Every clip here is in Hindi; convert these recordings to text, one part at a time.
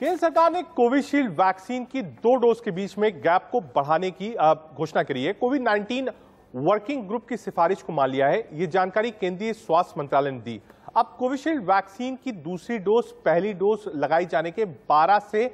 केंद्र सरकार ने कोविशील्ड वैक्सीन की दो डोज के बीच में गैप को बढ़ाने की घोषणा करी है। कोविड 19 वर्किंग ग्रुप की सिफारिश को मान लिया है। ये जानकारी केंद्रीय स्वास्थ्य मंत्रालय ने दी। अब कोविशील्ड वैक्सीन की दूसरी डोज, पहली डोज लगाई जाने के 12 से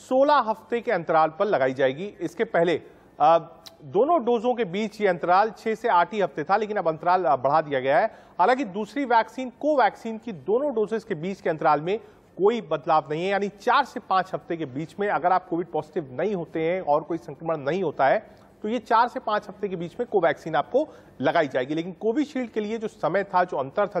16 हफ़्ते के अंतराल पर लगाई जाएगी। इसके पहले दोनों डोजों के बीच ये अंतराल 6 से 8 ही हफ़्ते था, लेकिन अब अंतराल बढ़ा दिया गया है। हालाँकि दूसरी वैक्सीन, कोवैक्सीन की दोनों डोजेस के बीच के अंतराल में कोई बदलाव नहीं है। यानी चार से पाँच हफ़्ते के बीच में अगर आप कोविड पॉजिटिव नहीं होते हैं और कोई संक्रमण नहीं होता है तो ये चार से पाँच हफ़्ते के बीच में कोवैक्सीन आपको लगाई जाएगी। लेकिन कोविशील्ड के लिए जो समय था, जो अंतर था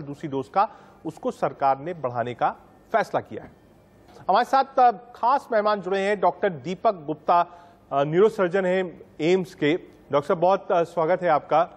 दूसरी डोज का, उसको सरकार ने बढ़ाने का फैसला किया है। हमारे साथ खास मेहमान जुड़े हैं डॉक्टर दीपक गुप्ता न्यूरोसर्जन हैं एम्स के। डॉक्टर साहब, बहुत स्वागत है आपका।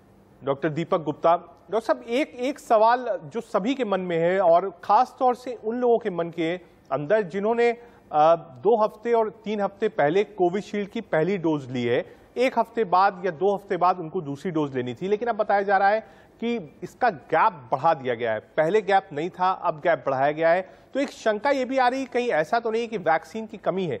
डॉक्टर दीपक गुप्ता डॉक्टर साहब, एक एक सवाल जो सभी के मन में है और खास तौर से उन लोगों के मन के अंदर जिन्होंने दो हफ़्ते और तीन हफ़्ते पहले कोविशील्ड की पहली डोज ली है। एक हफ़्ते बाद या दो हफ़्ते बाद उनको दूसरी डोज लेनी थी, लेकिन अब बताया जा रहा है कि इसका गैप बढ़ा दिया गया है। पहले गैप नहीं था, अब गैप बढ़ाया गया है। तो एक शंका ये भी आ रही, कहीं ऐसा तो नहीं कि वैक्सीन की कमी है,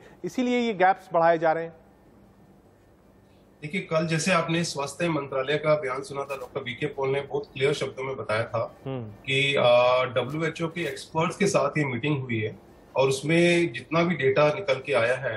इसीलिए ये गैप्स बढ़ाए जा रहे हैं। देखिए कल जैसे आपने स्वास्थ्य मंत्रालय का बयान सुना था डॉक्टर वीके पॉल ने बहुत क्लियर शब्दों में बताया था कि डब्ल्यू एच ओ के एक्सपर्ट्स के साथ ये मीटिंग हुई है और उसमें जितना भी डेटा निकल के आया है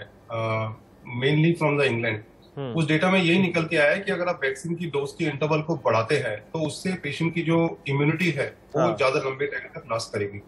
मेनली फ्रॉम द इंग्लैंड उस डेटा में यही निकल के आया है कि अगर आप वैक्सीन की डोज के इंटरवल को बढ़ाते हैं तो उससे पेशेंट की जो इम्यूनिटी है वो हाँ। ज़्यादा लंबे टाइम तक लास्ट करेगी।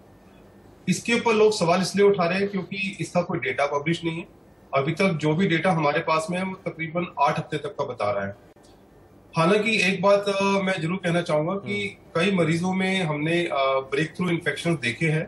इसके ऊपर लोग सवाल इसलिए उठा रहे हैं क्योंकि इसका कोई डेटा पब्लिश नहीं है। अभी तक जो भी डेटा हमारे पास में है वो तकरीबन आठ हफ़्ते तक का बता रहा है। हालाँकि एक बात मैं ज़रूर कहना चाहूँगा कि कई मरीजों में हमने ब्रेक थ्रू इन्फेक्शन देखे हैं।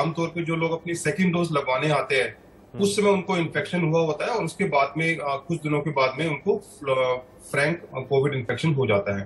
आमतौर पे जो लोग अपनी सेकेंड डोज लगवाने आते हैं उस समय उनको इन्फेक्शन हुआ होता है और उसके बाद में कुछ दिनों के बाद में उनको फ्रैंक कोविड इन्फेक्शन हो जाता है।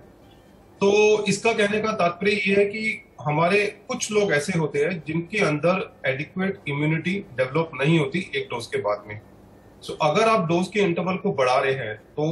तो इसका कहने का तात्पर्य ये है कि हमारे कुछ लोग ऐसे होते हैं जिनके अंदर एडिक्वेट इम्यूनिटी डेवलप नहीं होती एक डोज के बाद में। सो अगर आप डोज के इंटरवल को बढ़ा रहे हैं तो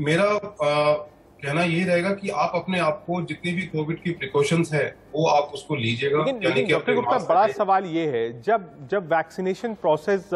मेरा अ, कहना ये रहेगा कि आप अपने आप को जितनी भी कोविड की प्रिकॉशंस है वो आप उसको लीजिएगा। यानी कि डॉक्टर गुप्ता बड़ा सवाल ये है जब जब वैक्सीनेशन प्रोसेस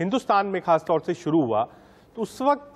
हिंदुस्तान में खासतौर से शुरू हुआ तो उस वक्त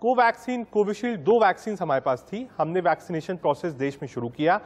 कोवैक्सीन कोविशील्ड दो वैक्सीन हमारे पास थी। हमने वैक्सीनेशन प्रोसेस देश में शुरू किया।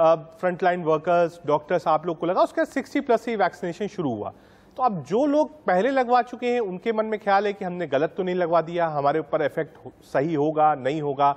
फ्रंटलाइन वर्कर्स डॉक्टर्स आप लोग को लगा उसके बाद सिक्सटी प्लस ही वैक्सीनेशन शुरू हुआ। तो अब जो लोग पहले लगवा चुके हैं, उनके मन में ख्याल है कि हमने गलत तो नहीं लगवा दिया, हमारे ऊपर इफ़ेक्ट सही होगा, नहीं होगा।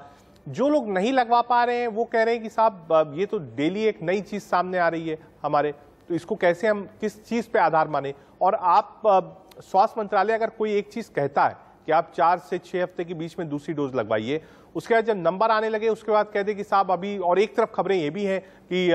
जो लोग नहीं लगवा पा रहे हैं, वो कह रहे हैं कि साहब ये तो डेली एक नई चीज़ सामने आ रही है हमारे तो इसको कैसे हम किस चीज़ पे आधार माने? और आप स्वास्थ्य मंत्रालय अगर कोई एक चीज़ कहता है कि आप चार से छह हफ़्ते के बीच में दूसरी डोज लगवाइए उसके बाद जब नंबर आने लगे उसके बाद कह दे कि साहब अभी और एक तरफ़ खबरें ये भी हैं कि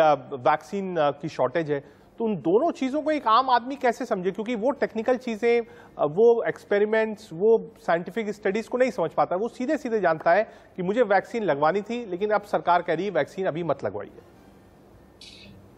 वैक्सीन की शॉर्टेज है। तो उन दोनों चीज़ों को एक आम आदमी कैसे समझे? क्योंकि वो टेक्निकल चीज़ें वो एक्सपेरिमेंट्स वो साइंटिफिक स्टडीज़ को नहीं समझ पाता। वो सीधे सीधे जानता है कि मुझे वैक्सीन लगवानी थी लेकिन अब सरकार कह रही है वैक्सीन अभी मत लगवाइए।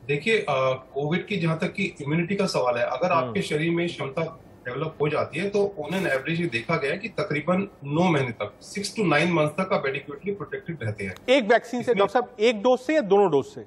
देखिए कोविड की जहाँ तक की इम्यूनिटी का सवाल है अगर आपके शरीर में क्षमता डेवलप हो जाती है तो ऑन एन एवरेज ये देखा गया है कि तकरीबन नौ महीने तक सिक्स टू नाइन मंथ तक आप एडिक्वेटली प्रोटेक्टेड रहते हैं। एक वैक्सीन से डॉक्टर साहब एक डोज से या दोनों डोज से?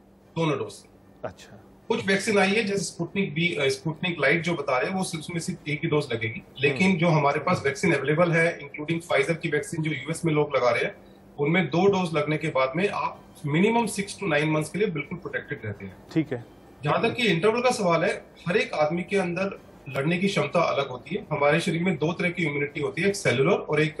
दोनों डोज से। अच्छा। कुछ वैक्सीन आई है जैसे स्पुटनिक बी स्पुटनिक लाइट जो बता रहे हैं वो सिर्फ़ उसमें सिर्फ़ एक ही डोज लगेगी। लेकिन जो हमारे पास वैक्सीन अवेलेबल है इंक्लूडिंग फाइजर की वैक्सीन जो यूएस में लोग लगा रहे हैं उनमें दो डोज लगने के बाद में आप minimum six to nine months के लिए बिल्कुल प्रोटेक्टेड रहते हैं। ठीक है। जहाँ तक कि इंटरवल का सवाल है हर एक आदमी के अंदर लड़ने की क्षमता अलग होती है। हमारे शरीर में दो तरह की इम्यूनिटी होती है एक सेलुलर और एक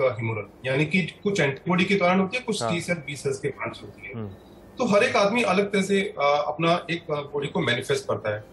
ह्यूमरल यानी कि कुछ एंटीबॉडी के दौरान होती है कुछ। टी सेल बी सेल्स के ब्रांच होती है। हम्म। तो हर एक आदमी अलग तरह से अपना एक बॉडी को मैनिफेस्ट करता है।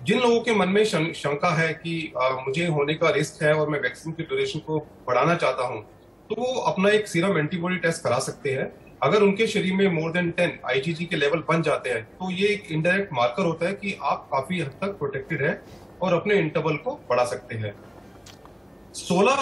जिन लोगों के मन में शंका है कि मुझे होने का रिस्क है और मैं वैक्सीन की ड्यूरेशन को बढ़ाना चाहता हूँ तो वो अपना एक सीरम एंटीबॉडी टेस्ट करा सकते हैं। अगर उनके शरीर में मोर देन टेन आईजीजी के लेवल बन जाते हैं तो ये एक इनडायरेक्ट मार्कर होता है कि आप काफ़ी हद तक प्रोटेक्टेड है। और अपने इंटरवल को बढ़ा सकते हैं। सोलह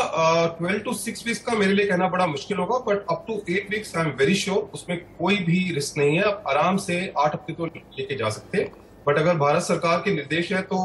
ट्वेल्व टू सिक्स वीक्स का मेरे लिए कहना बड़ा मुश्किल होगा but up to eight weeks I am very sure उसमें कोई भी रिस्क नहीं है। आप आराम से आठ हफ़्ते तो लेके जा सकते हैं। बट अगर भारत सरकार के निर्देश है तो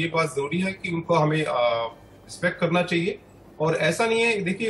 ये बात ज़रूरी है कि उनको हमें रिस्पेक्ट करना चाहिए। और ऐसा नहीं है, देखिए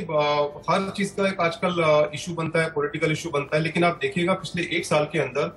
हर चीज़ का एक आजकल इशू बनता है पॉलिटिकल इशू बनता है, लेकिन आप देखिएगा, पिछले एक साल के अंदर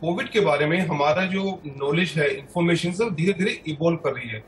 कोविड के बारे में हमारा जो नॉलेज है इंफॉर्मेशन सब धीरे धीरे इवॉल्व कर रही है।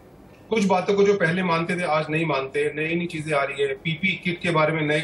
कुछ बातों को जो पहले मानते थे, आज नहीं मानते नई नई चीज़ें आ रही है। पीपी किट के बारे में नई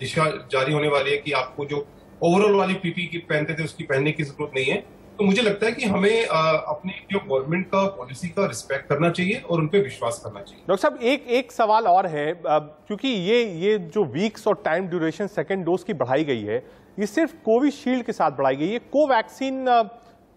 दिशा जारी होने वाली है कि आपको जो ओवरऑल वाली पीपी किट पहनते थे, उसकी पहनने की ज़रूरत नहीं है। तो मुझे लगता है कि हमें अपनी जो गवर्नमेंट का पॉलिसी का रिस्पेक्ट करना चाहिए और उन पर विश्वास करना चाहिए। डॉक्टर साहब, एक एक सवाल और है। क्योंकि ये ये जो वीक्स और टाइम ड्यूरेशन सेकेंड डोज की बढ़ाई गई है ये सिर्फ़ कोविशील्ड के साथ बढ़ाई गई है। कोवैक्सीन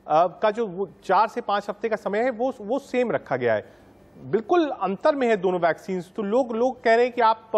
का जो चार से पाँच हफ़्ते का समय है वो वो सेम रखा गया है। बिल्कुल अंतर में है दोनों वैक्सीन तो लोग लोग कह रहे हैं कि आप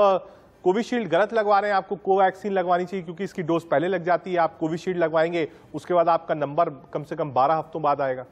कोविशील्ड गलत लगवा रहे हैं आपको कोवैक्सीन लगवानी चाहिए क्योंकि इसकी डोज पहले लग जाती है आप कोविशील्ड लगवाएँगे उसके बाद आपका नंबर कम से कम बारह हफ्तों बाद आएगा।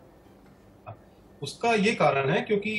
उसका ये कारण है क्योंकि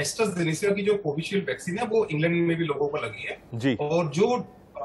एस्ट्राजेनेसिका की जो कोविशील्ड वैक्सीन है वो इंग्लैंड में भी लोगों को लगी है। जी। और जो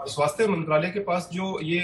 स्वास्थ्य मंत्रालय के पास जो ये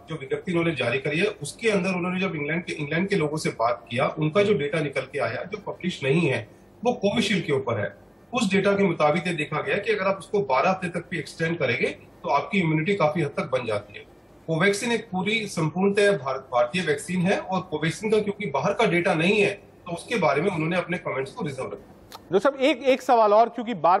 जो विज्ञप्ति उन्होंने जारी करी है, उसके अंदर उन्होंने जब इंग्लैंड के इंग्लैंड के लोगों से बात किया, उनका जो डेटा निकल के आया, जो पब्लिश नहीं है, वो कोविशील्ड के ऊपर है। उस डेटा के मुताबिक ये देखा गया कि अगर आप उसको 12 हफ़्ते तक भी एक्सटेंड करेंगे तो आपकी इम्यूनिटी काफ़ी हद तक बन जाती है। कोवैक्सीन एक पूरी संपूर्णतः भारत, भारतीय वैक्सीन है और कोवैक्सीन का क्योंकि बाहर का डेटा नहीं है तो उसके बारे में उन्होंने अपने कमेंट्स को रिज़र्व रखा। डॉक्टर साहब, एक एक सवाल और, क्योंकि बार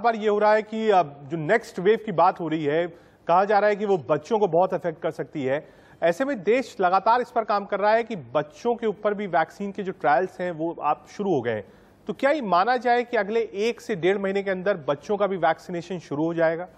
बार ये हो रहा है कि जो नेक्स्ट वेव की बात हो रही है कहा जा रहा है कि वो बच्चों को बहुत अफेक्ट कर सकती है। ऐसे में देश लगातार इस पर काम कर रहा है कि बच्चों के ऊपर भी वैक्सीन के जो ट्रायल्स हैं वो आप शुरू हो गए तो क्या ये माना जाए कि अगले एक से डेढ़ महीने के अंदर बच्चों का भी वैक्सीनेशन शुरू हो जाएगा?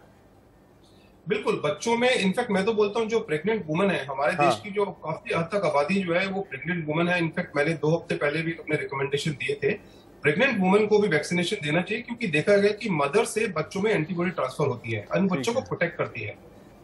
बिल्कुल बच्चों में इनफैक्ट मैं तो बोलता हूँ जो प्रेग्नेंट वुमन है हमारे हाँ। देश की जो काफ़ी हद तक आबादी जो है वो प्रेग्नेंट वुमन है। इनफैक्ट मैंने दो हफ़्ते पहले भी अपने रिकमेंडेशन दिए थे। प्रेग्नेंट वुमन को भी वैक्सीनेशन देना चाहिए क्योंकि देखा गया कि मदर से बच्चों में एंटीबॉडी ट्रांसफ़र होती है। और बच्चों को प्रोटेक्ट करती है।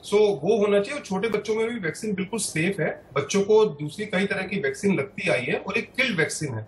सो so, वो होना चाहिए और छोटे बच्चों में भी वैक्सीन बिल्कुल सेफ़ है। बच्चों को दूसरी कई तरह की वैक्सीन लगती आई है और एक किल्ड वैक्सीन है।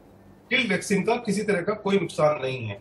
किल्ड वैक्सीन का किसी तरह का कोई नुकसान नहीं है।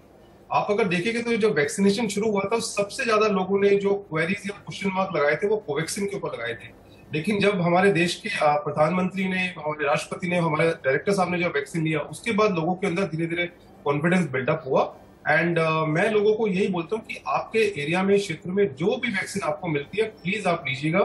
आप अगर देखेंगे तो जब वैक्सीनेशन शुरू हुआ था सबसे ज़्यादा लोगों ने जो क्वेरीज या क्वेश्चन मार्क लगाए थे वो कोवैक्सीन के ऊपर लगाए थे। लेकिन जब हमारे देश के प्रधानमंत्री ने हमारे राष्ट्रपति ने हमारे डायरेक्टर साहब ने जब वैक्सीन लिया उसके बाद लोगों के अंदर धीरे धीरे कॉन्फिडेंस बिल्डअप हुआ। एंड uh, मैं लोगों को यही बोलता हूँ कि आपके एरिया में क्षेत्र में जो भी वैक्सीन आपको मिलती है प्लीज़ आप लीजिएगा।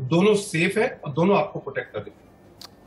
दोनों सेफ़ है और दोनों आपको प्रोटेक्ट कर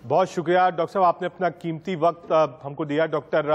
बहुत शुक्रिया। डॉक्टर साहब आपने अपना कीमती वक्त हमको दिया। डॉक्टर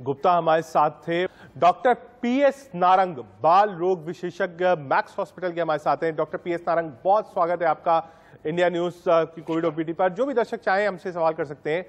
गुप्ता हमारे साथ थे। डॉक्टर पी एस नारंग बाल रोग विशेषज्ञ मैक्स हॉस्पिटल के हमारे साथ हैं। डॉक्टर पी एस नारंग बहुत स्वागत है आपका इंडिया न्यूज़ की कोविड ओपीडी पर। जो भी दर्शक चाहे हमसे सवाल कर सकते हैं।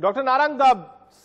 डॉक्टर नारंग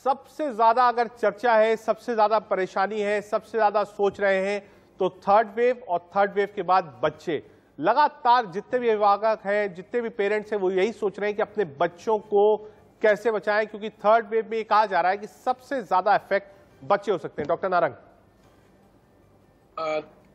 सबसे ज़्यादा अगर चर्चा है, सबसे ज़्यादा परेशानी है, सबसे ज़्यादा सोच रहे हैं तो थर्ड वेव और थर्ड वेव के बाद बच्चे। लगातार जितने भी अभिभावक हैं, जितने भी पेरेंट्स हैं, वो यही सोच रहे हैं कि अपने बच्चों को कैसे बचाएँ, क्योंकि थर्ड वेव में कहा जा रहा है कि सबसे ज़्यादा इफ़ेक्ट बच्चे हो सकते हैं। डॉक्टर नारंग।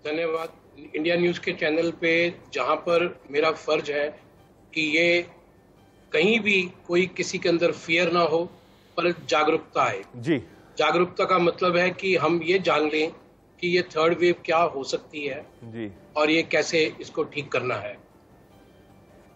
धन्यवाद। इंडिया न्यूज़ के चैनल पे जहाँ पर मेरा फ़र्ज़ है कि ये कहीं भी कोई किसी के अंदर फियर ना हो पर जागरूकता है जी। जागरूकता का मतलब है कि हम ये जान लें कि ये थर्ड वेव क्या हो सकती है जी। और ये कैसे इसको ठीक करना है।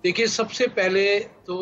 देखिए सबसे पहले तो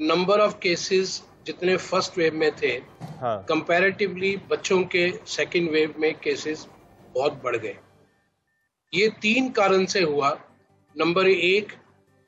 नंबर ऑफ़ केसेस जितने फ़र्स्ट वेव में थे कंपैरेटिवली हाँ। बच्चों के सेकेंड वेव में केसेस बहुत बढ़ गए। ये तीन कारण से हुआ। नंबर एक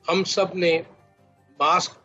हम सबने मास्क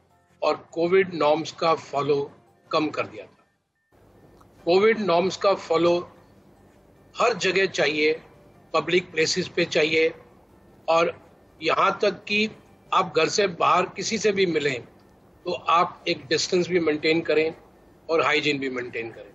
और कोविड नॉर्म्स का फॉलो कम कर दिया था। कोविड नॉर्म्स का फॉलो हर जगह चाहिए, पब्लिक प्लेसेस पे चाहिए, और यहाँ तक कि आप घर से बाहर किसी से भी मिलें तो आप एक डिस्टेंस भी मेंटेन करें और हाइजीन भी मेंटेन करें।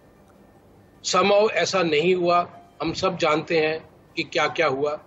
समाव ऐसा नहीं हुआ। हम सब जानते हैं कि क्या क्या हुआ।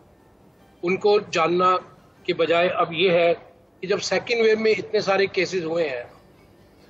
उनको जानना के बजाय अब ये है कि जब सेकेंड वेव में इतने सारे केसेस हुए हैं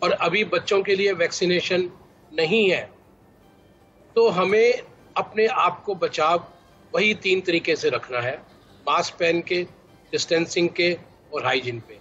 और अभी बच्चों के लिए वैक्सीनेशन नहीं है तो हमें अपने आप को बचाव वही तीन तरीके से रखना है, मास्क पहन के डिस्टेंसिंग के और हाइजीन पे।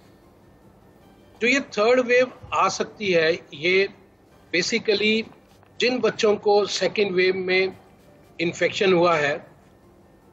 जो ये थर्ड वेव आ सकती है, ये बेसिकली जिन बच्चों को सेकेंड वेव में इन्फेक्शन हुआ है,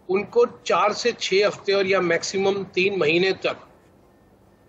उनको चार से छः हफ़्ते और या मैक्सिमम तीन महीने तक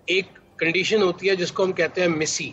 एक कंडीशन होती है जिसको हम कहते हैं मिसी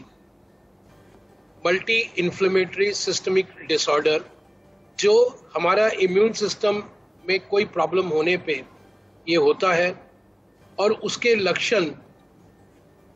मल्टी इन्फ्लेमेटरी सिस्टमिक डिसऑर्डर जो हमारा इम्यून सिस्टम में कोई प्रॉब्लम होने पे ये होता है, और उसके लक्षण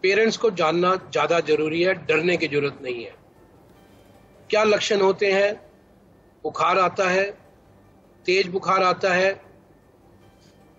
पेरेंट्स को जानना ज़्यादा ज़रूरी है, डरने की ज़रूरत नहीं है। क्या लक्षण होते हैं? बुखार आता है, तेज बुखार आता है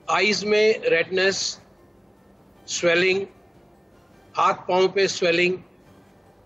आईज में रेडनेस स्वेलिंग हाथ पाँव पे स्वेलिंग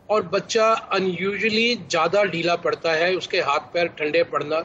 और बच्चा अनयूजली ज़्यादा ढीला पड़ता है, उसके हाथ पैर ठंडे पड़ना,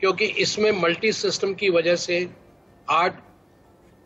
क्योंकि इसमें मल्टी सिस्टम की वजह से हार्ट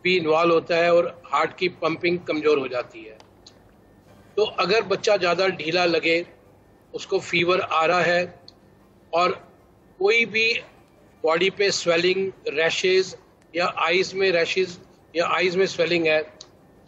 भी इन्वॉल्व होता है और हार्ट की पंपिंग कमज़ोर हो जाती है। तो अगर बच्चा ज़्यादा ढीला लगे, उसको फीवर आ रहा है और कोई भी बॉडी पे स्वेलिंग रैशेज या आइज़ में रैशेज या आइज़ में स्वेलिंग है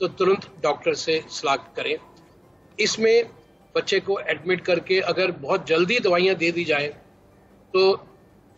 तो तुरंत डॉक्टर से सलाह करें। इसमें बच्चे को एडमिट करके अगर बहुत जल्दी दवाइयाँ दे दी जाए तो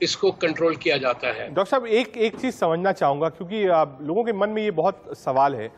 इसको कंट्रोल किया जाता है। डॉक्टर साहब, एक एक चीज़ समझना चाहूँगा, क्योंकि आप लोगों के मन में ये बहुत सवाल है।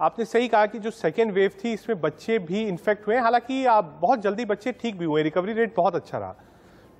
आपने सही कहा कि जो सेकेंड वेव थी, इसमें बच्चे भी इन्फेक्ट हुए हालाँकि बहुत जल्दी बच्चे ठीक भी हुए रिकवरी रेट बहुत अच्छा रहा।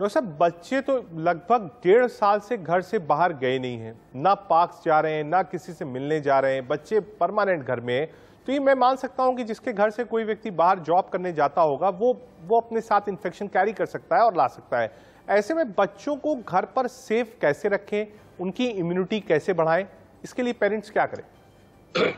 डॉक्टर साहब, बच्चे तो लगभग डेढ़ साल से घर से बाहर गए नहीं हैं। ना पार्क जा रहे हैं, ना किसी से मिलने जा रहे हैं। बच्चे परमानेंट घर में तो ये मैं मान सकता हूँ कि जिसके घर से कोई व्यक्ति बाहर जॉब करने जाता होगा, वो वो अपने साथ इन्फेक्शन कैरी कर सकता है और ला सकता है। ऐसे में बच्चों को घर पर सेफ़ कैसे रखें, उनकी इम्यूनिटी कैसे बढ़ाएँ, इसके लिए पेरेंट्स क्या करें?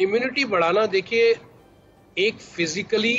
इम्यूनिटी बढ़ाना देखिए, एक फिजिकली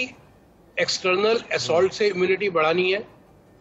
एक्सटर्नल असॉल्ट से इम्यूनिटी बढ़ानी है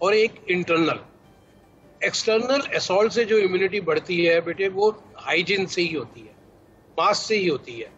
और एक इंटरनल एक्सटर्नल असॉल्ट से जो इम्यूनिटी बढ़ती है, बेटे, वो हाइजीन से ही होती है मास्क से ही होती है।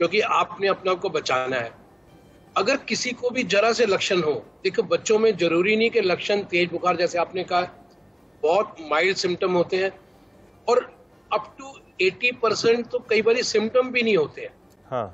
क्योंकि आपने अपना को बचाना है अगर किसी को भी जरा से लक्षण हो देखो बच्चों में ज़रूरी नहीं कि लक्षण तेज बुखार जैसे आपने कहा बहुत माइल्ड सिम्टम होते हैं और अप टू 80 परसेंट तो कई बार सिम्टम भी नहीं होते हैं हाँ।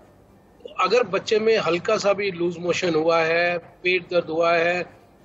तो अगर बच्चे में हल्का सा भी लूज मोशन हुआ है पेट दर्द हुआ है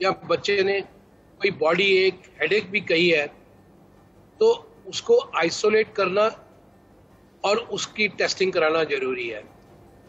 या बच्चे ने कोई बॉडी एक हेडेक भी कही है तो उसको आइसोलेट करना और उसकी टेस्टिंग कराना ज़रूरी है।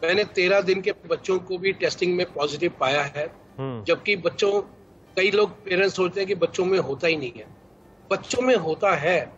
मैंने तेरह दिन के बच्चों को भी टेस्टिंग में पॉजिटिव पाया है। हम्म। जबकि बच्चों कई लोग पेरेंट्स सोचते हैं कि बच्चों में होता ही नहीं है। बच्चों में होता है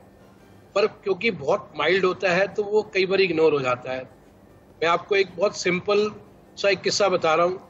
पर क्योंकि बहुत माइल्ड होता है तो वो कई बार इग्नोर हो जाता है। मैं आपको एक बहुत सिंपल सा एक किस्सा बता रहा हूँ।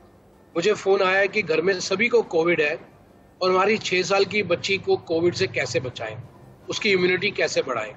मुझे फ़ोन आया कि घर में सभी को कोविड है और हमारी छः साल की बच्ची को कोविड से कैसे बचाएँ? उसकी इम्यूनिटी कैसे बढ़ाएँ?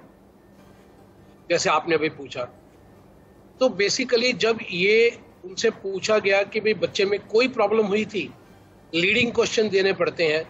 जैसे आपने अभी पूछा। तो बेसिकली जब ये उनसे पूछा गया कि भाई बच्चे में कोई प्रॉब्लम हुई थी लीडिंग क्वेश्चन देने पड़ते हैं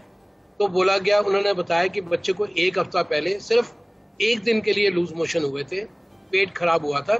तो बोला गया, उन्होंने बताया कि बच्चे को एक हफ़्ता पहले सिर्फ़ एक दिन के लिए लूज मोशन हुए थे, पेट खराब हुआ था,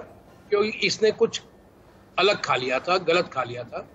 क्योंकि इसने कुछ अलग खा लिया था, गलत खा लिया था।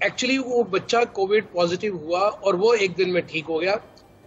एक्चुअली वो बच्चा कोविड पॉजिटिव हुआ और वो एक दिन में ठीक हो गया,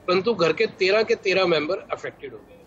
परंतु घर के तेरह के तेरह मेंबर अफेक्टेड हो गए।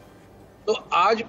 तो आज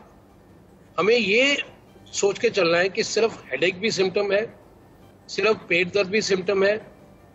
हमें ये सोच के चलना है कि सिर्फ़ हेडेक भी सिम्टम है, सिर्फ़ पेट दर्द भी सिम्टम है,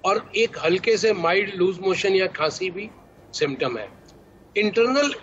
और एक हल्के से माइल्ड लूज मोशन या खांसी भी सिम्टम है। इंटरनल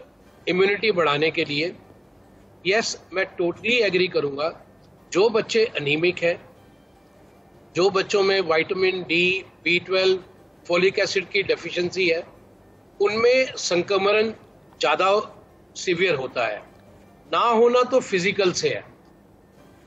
इम्यूनिटी बढ़ाने के लिए यस मैं टोटली एग्री करूँगा, जो बच्चे अनिमिक हैं, जो बच्चों में vitamin D B twelve folic acid की डेफिशिएंसी है, उनमें संक्रमण ज़्यादा सीवियर होता है। ना होना तो फ़िज़िकल से है।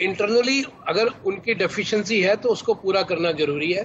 इंटरनली अगर उनकी डेफिशिएंसी है तो उसको पूरा करना ज़रूरी है।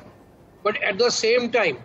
But at the same time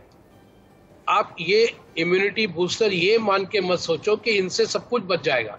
आप ये इम्यूनिटी बूस्टर ये मान के मत सोचो कि इनसे सब कुछ बच जाएगा।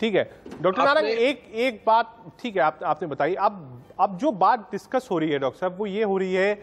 ठीक है। डॉक्टर नारायण एक एक बात ठीक है आप, आपने बताई। अब अब जो बात डिस्कस हो रही है डॉक्टर साहब वो ये हो रही है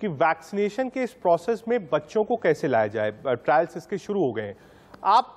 कि वैक्सीनेशन के इस प्रोसेस में बच्चों को कैसे लाया जाए? ट्रायल्स इसके शुरू हो गए आप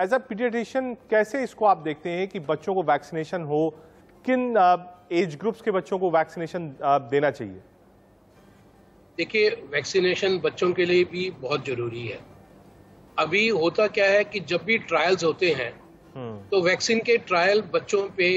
एज अ पीडियाट्रिशियन कैसे इसको आप देखते हैं कि बच्चों को वैक्सीनेशन हो? किन एज ग्रुप्स के बच्चों को वैक्सीनेशन देना चाहिए? देखिए वैक्सीनेशन बच्चों के लिए भी बहुत ज़रूरी है। अभी होता क्या है कि जब भी ट्रायल्स होते हैं हम्म। तो वैक्सीन के ट्रायल बच्चों पे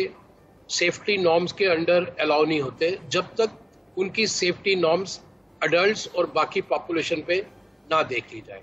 सेफ्टी नॉर्म्स के अंडर अलाउ नहीं होते। जब तक उनकी सेफ्टी नॉर्म्स अडल्ट और बाकी पॉपुलेशन पे ना देख ली जाए।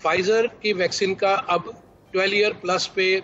फाइजर की वैक्सीन का अब 12 ईयर प्लस पे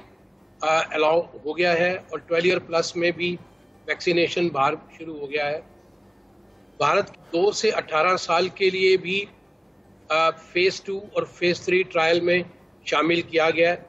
अलाउ हो गया है और 12 ईयर प्लस में भी वैक्सीनेशन बाहर शुरू हो गया है। भारत दो से 18 साल के लिए भी फ़ेज़ टू और फ़ेज़ थ्री ट्रायल में शामिल किया गया है,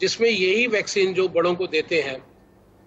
जिसमें यही वैक्सीन जो बड़ों को देते हैं,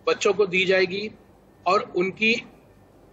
बच्चों को दी जाएगी और उनकी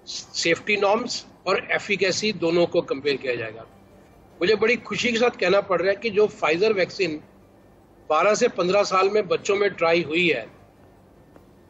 सेफ्टी नॉर्म्स और एफिकेसी दोनों को कंपेयर किया जाएगा। मुझे बड़ी खुशी के साथ कहना पड़ रहा है कि जो फाइजर वैक्सीन 12 से 15 साल में बच्चों में ट्राई हुई है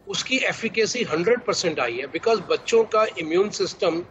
उसकी एफिकेसी 100 परसेंट आई है बिकॉज़ बच्चों का इम्यून सिस्टम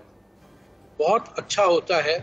बहुत अच्छा होता है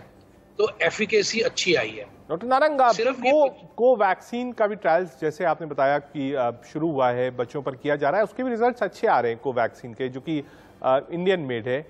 तो एफिकेसी अच्छी आई है। डॉक्टर नारंग सिर्फ़ को को वैक्सीन का भी ट्रायल्स जैसे आपने बताया कि शुरू हुआ है बच्चों पर किया जा रहा है उसके भी रिजल्ट्स अच्छे आ रहे हैं को वैक्सीन के जो कि इंडियन मेड है।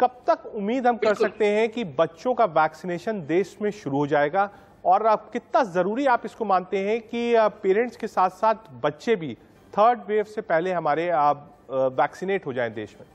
कब तक उम्मीद हम कर सकते हैं कि बच्चों का वैक्सीनेशन देश में शुरू हो जाएगा? और आप कितना ज़रूरी आप इसको मानते हैं कि पेरेंट्स के साथ साथ बच्चे भी थर्ड वेव से पहले हमारे आप वैक्सीनेट हो जाएँ देश में?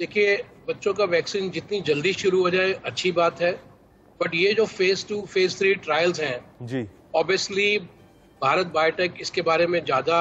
देखिए बच्चों का वैक्सीन जितनी जल्दी शुरू हो जाए अच्छी बात है। बट ये जो phase two phase three trials हैं जी। ऑब्वियसली भारत बायोटेक इसके बारे में ज़्यादा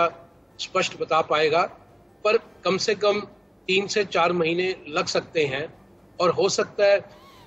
स्पष्ट बता पाएगा। पर कम से कम तीन से चार महीने लग सकते हैं और हो सकता है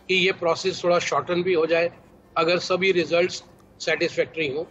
कि ये प्रोसेस थोड़ा शॉर्टन भी हो जाए। अगर सभी रिजल्ट्स सेटिस्फैक्ट्री हों,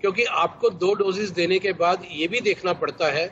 क्योंकि आपको दो डोजेस देने के बाद ये भी देखना पड़ता है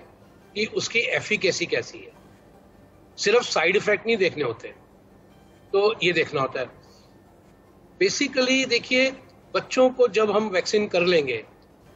कि उसकी एफिकेसी कैसी है। सिर्फ़ साइड इफ़ेक्ट नहीं देखने होते। तो ये देखना होता है। बेसिकली देखिए, बच्चों को जब हम वैक्सीन कर लेंगे,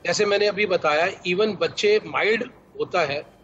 जैसे मैंने अभी बताया इवन बच्चे माइल्ड होता है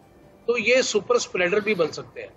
तो ये सुपर स्प्रेडर भी बन सकते हैं।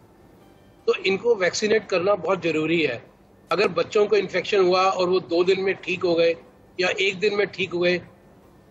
तो इनको वैक्सीनेट करना बहुत ज़रूरी है। अगर बच्चों को इन्फेक्शन हुआ और वो दो दिन में ठीक हो गए या एक दिन में ठीक हुए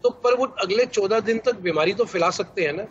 तो पर वो अगले चौदह दिन तक बीमारी तो फैला सकते हैं ना।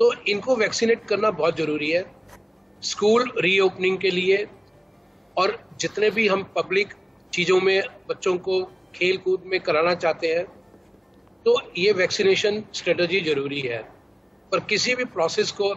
तो इनको वैक्सीनेट करना बहुत ज़रूरी है। स्कूल रीओपनिंग के लिए और जितने भी हम पब्लिक चीज़ों में बच्चों को खेल कूद में कराना चाहते हैं तो ये वैक्सीनेशन स्ट्रेटजी ज़रूरी है। पर किसी भी प्रोसेस को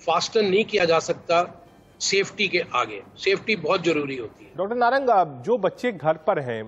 फास्टर नहीं किया जा सकता सेफ्टी के आगे। सेफ्टी बहुत ज़रूरी होती है। डॉक्टर नारंग जो बच्चे घर पर हैं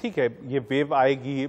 ठीक है, ये वेव आएगी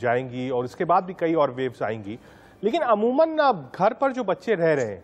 जाएँगी और इसके बाद भी कई और वेव्स आएँगी, लेकिन अमूमन घर पर जो बच्चे रह रहे हैं,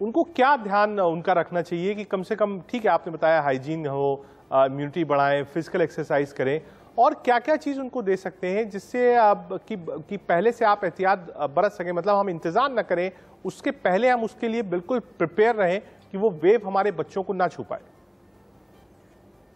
उनको क्या ध्यान उनका रखना चाहिए कि कम से कम, ठीक है, आपने बताया हाइजीन हो इम्यूनिटी बढ़ाएँ फ़िज़िकल एक्सरसाइज करें और क्या क्या चीज़ उनको दे सकते हैं जिससे आप कि, कि पहले से आप एहतियात बरत सकें। मतलब हम इंतज़ार ना करें उसके पहले हम उसके लिए बिल्कुल प्रिपेयर रहें कि वो वेव हमारे बच्चों को ना छू पाए।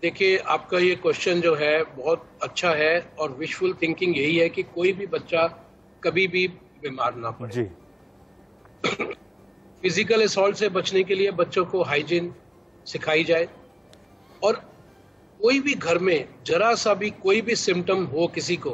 देखिए आपका ये क्वेश्चन जो है बहुत अच्छा है और विशफुल थिंकिंग यही है कि कोई भी बच्चा कभी भी बीमार ना पड़े। जी। फ़िज़िकल असॉल्ट से बचने के लिए बच्चों को हाइजीन सिखाई जाए और कोई भी घर में जरा सा भी कोई भी सिम्टम हो किसी को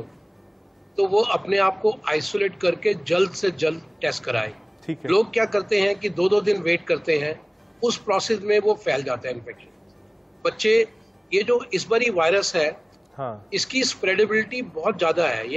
तो वो अपने आप को आइसोलेट करके जल्द से जल्द टेस्ट कराए। ठीक है। लोग क्या करते हैं कि दो दो दिन वेट करते हैं उस प्रोसेस में वो फैल जाता है इन्फेक्शन बच्चे ये जो इस बारी वायरस है हाँ। इसकी स्प्रेडेबिलिटी बहुत ज़्यादा है। ये